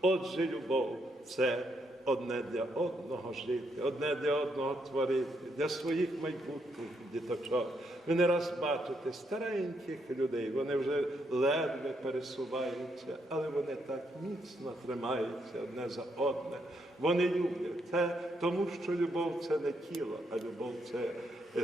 Отже, любов це одне для одного жити, одне для одного творити, для своїх майбутніх діточок. Ви не раз бачите стареньких людей, вони вже ледве пересуваються, але вони так міцно тримаються одне за одне. Вони люблять те, тому що любов це не тіло, а любов це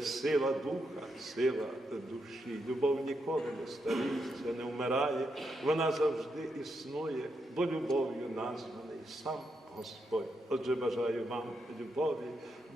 сила духа, сила душі. Любов ніколи не старіється, не вмирає, вона завжди існує, бо любов'ю названий сам Господь. Отже, бажаю вам любові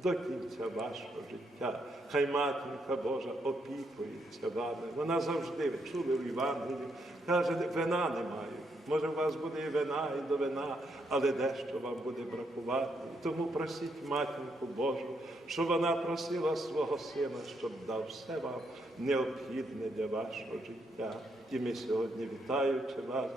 до кінця вашого життя. Хай матінка Божа опікується вами. Вона завжди, чули в Євангелії, каже, вина немає. Може, у вас буде і вина, і до вина, але дещо вам буде бракувати. Тому просіть матінку Божу, щоб вона просила свого сина, щоб дав все вам необхідне для вашого життя. І ми сьогодні, вітаючи вас,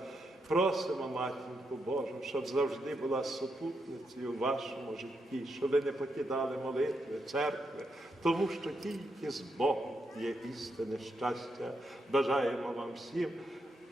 просимо матінку Божу, щоб завжди була супутницею в вашому житті, щоб ви не покидали молитви, церкви, тому що тільки з Богом є істинне щастя. Бажаємо вам всім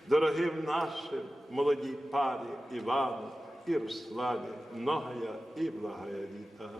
дорогим нашим молодій парі Івану і Руслані, многая і благая літа.